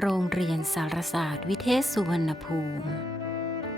โรงเรียนสารศาสตร์วิเทศสุวรรณภูมิ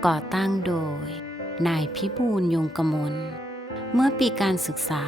ก่อตั้งโดย นายพิบูลยงกมล เมื่อปีการศึกษา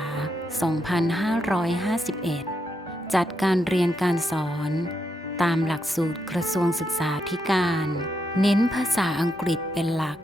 2551 จัดการเรียนการสอน ตามหลักสูตรกระทรวงศึกษาธิการ เน้นภาษาอังกฤษเป็นหลัก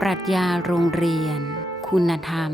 ปรัชญาโรงเรียน คุณธรรม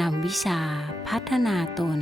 นำวิชาพัฒนาตน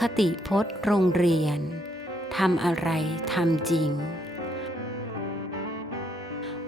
คติพจน์โรงเรียนทำอะไรทำจริง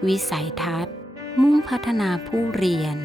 วิสัยทัศน์ มุ่งพัฒนาผู้เรียน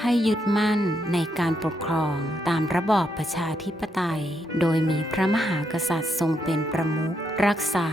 ให้ยึดมั่นในการปกครองตามระบอบประชาธิปไตย โดยมีพระมหากษัตริย์ทรงเป็นประมุขรักษา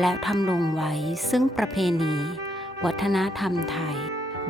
และทำลงไว้ซึ่งประเพณี วัฒนธรรมไทย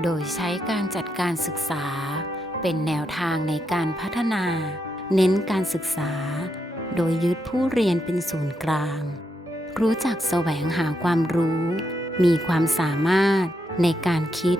โดยใช้การจัดการศึกษา เป็นแนวทางในการพัฒนา เน้นการศึกษา โดยยึดผู้เรียนเป็นศูนย์กลาง รู้จักแสวงหาความรู้ มีความสามารถในการคิด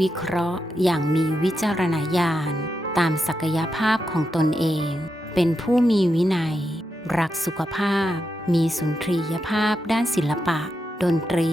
วิเคราะห์อย่างมีวิจารณญาณ ตามศักยภาพของตนเอง เป็นผู้มีวินัย รักสุขภาพ มีสุนทรียภาพด้านศิลปะ ดนตรี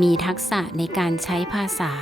มีทักษะในการใช้ภาษา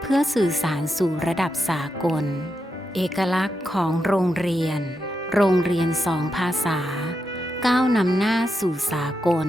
เพื่อสื่อสารสู่ระดับสากล เอกลักษณ์ของโรงเรียน โรงเรียนสองภาษาก้าวนำหน้าสู่สากล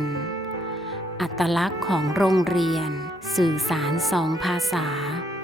อัตลักษณ์ของโรงเรียน สื่อสารสองภาษา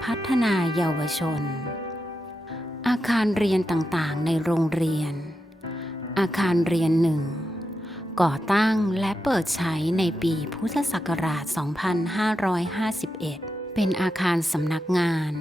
พัฒนาเยาวชน อาคารเรียนต่างๆ ในโรงเรียน อาคารเรียนหนึ่งก่อตั้งและเปิดใช้ในปีพุทธศักราช 2551 เป็นอาคารสำนักงาน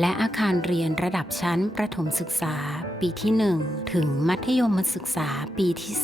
และอาคารเรียนระดับชั้นประถมศึกษา ปีที่ 1 ถึงมัธยมศึกษาปีที่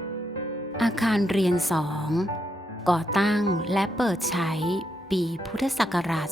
3 อาคารเรียน 2 ก่อตั้งและเปิดใช้ปีพุทธศักราช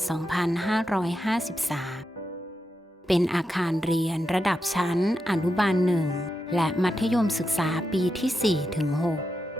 2553 เป็นอาคารเรียนระดับชั้นอนุบาลหนึ่งและมัธยมศึกษาปีที่ 4 ถึง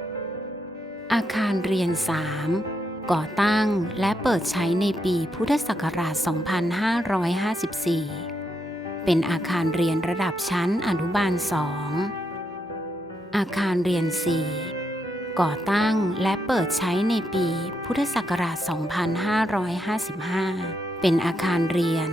6 อาคารเรียน 3 ก่อตั้งและเปิดใช้ในปีพุทธศักราช 2554 เป็นอาคารเรียนระดับชั้นอนุบาล2อาคารเรียน 4 ก่อตั้งและเปิดใช้ในปีพุทธศักราช 2555 เป็นอาคารเรียน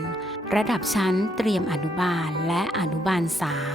ระดับชั้นเตรียมอนุบาลและอนุบาล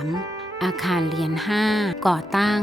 3 อาคารเรียน 5 ก่อตั้ง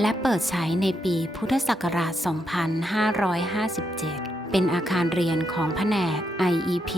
และเปิดใช้ในปีพุทธศักราช 2557 เป็นอาคารเรียนของแผนก IEP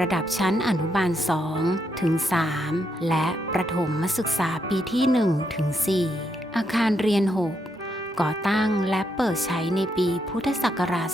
ระดับชั้นอนุบาล 2 ถึง 3 และประถมศึกษาปีที่ 1 ถึง 4 อาคารเรียน 6 ก่อตั้งและเปิดใช้ในปีพุทธศักราช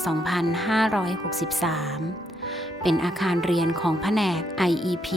2563 เป็นอาคารเรียนของแผนก IEP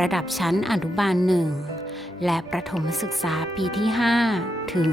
ระดับชั้นอนุบาล 1และประถมศึกษาปีที่ 5 ถึง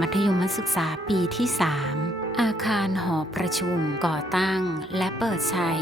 มัธยมศึกษาปีที่ 3 อาคารหอประชุมก่อตั้งและเปิดใช้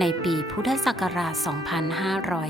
ในปีพุทธศักราช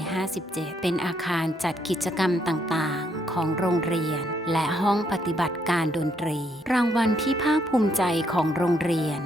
2557 เป็นอาคารจัดกิจกรรมต่างๆ ของโรงเรียน และห้องปฏิบัติการดนตรี รางวัลที่ภาคภูมิใจของโรงเรียน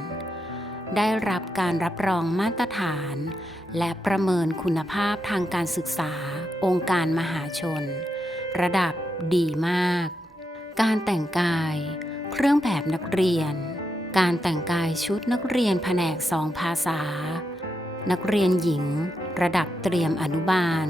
ได้รับการรับรองมาตรฐาน และประเมินคุณภาพทางการศึกษา องค์การมหาชน ระดับดีมาก การแต่งกาย เครื่องแบบนักเรียน การแต่งกายชุดนักเรียนแผนกสองภาษา นักเรียนหญิง ระดับเตรียมอนุบาล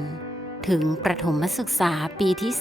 ถึงประถมศึกษาปีที่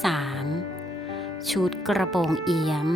3ชุดกระโปรงเอี้ยม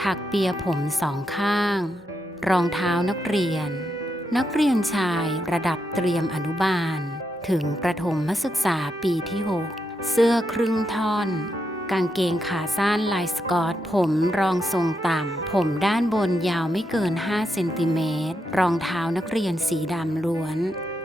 ถักเปียผมสองข้าง รองเท้านักเรียน นักเรียนชายระดับเตรียมอนุบาล ถึงประถมศึกษาปีที่ 6 เสื้อครึ่งท่อน กางเกงขาสั้นลายสกอต ผมรองทรงต่ำ ผมด้านบนยาวไม่เกิน 5 เซนติเมตร รองเท้านักเรียนสีดำล้วน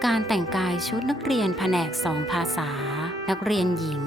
การแต่งกายชุดนักเรียนแผนกสองภาษา นักเรียนหญิง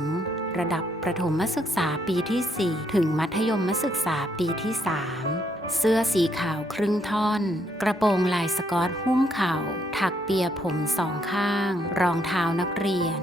ระดับประถมศึกษาปีที่ 4 ถึงมัธยมศึกษาปีที่ 3เสื้อสีขาวครึ่งท่อน กระโปรงลายสกอตหุ้มเข่า ถักเปียผมสองข้าง รองเท้านักเรียน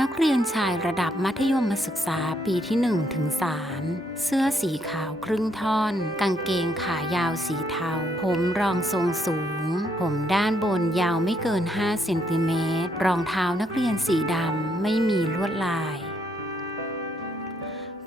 นักเรียนชายระดับมัธยมศึกษาปีที่1ถึง3เสื้อสีขาวครึ่งท่อน กางเกงขายาวสีเทา ผมรองทรงสูง ผมด้านบนยาวไม่เกิน 5 เซนติเมตร รองเท้านักเรียนสีดำไม่มีลวดลาย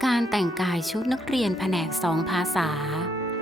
การแต่งกายชุดนักเรียนแผนกสองภาษา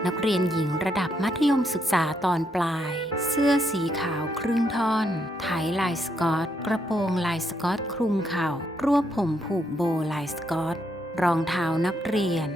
นักเรียนหญิงระดับมัธยมศึกษาตอนปลาย เสื้อสีขาวครึ่งท่อนไถลายสกอต กระโปรงลายสกอตคลุมเข่า รวบผมผูกโบลายสกอต รองเท้านักเรียน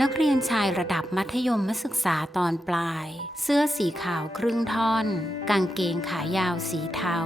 นักเรียนชายระดับมัธยมศึกษาตอนปลาย เสื้อสีขาวครึ่งท่อน กางเกงขายาวสีเทา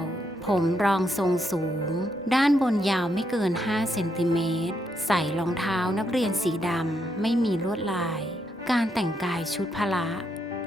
ผมรองทรงสูง ด้านบนยาวไม่เกิน 5 เซนติเมตร ใส่รองเท้านักเรียนสีดำ ไม่มีลวดลาย การแต่งกายชุดพละ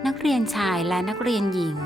นักเรียนชายและนักเรียนหญิง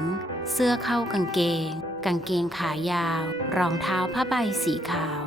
เสื้อเข้ากางเกง กางเกงขายาว รองเท้าผ้าใบสีขาว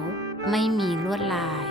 ไม่มีลวดลาย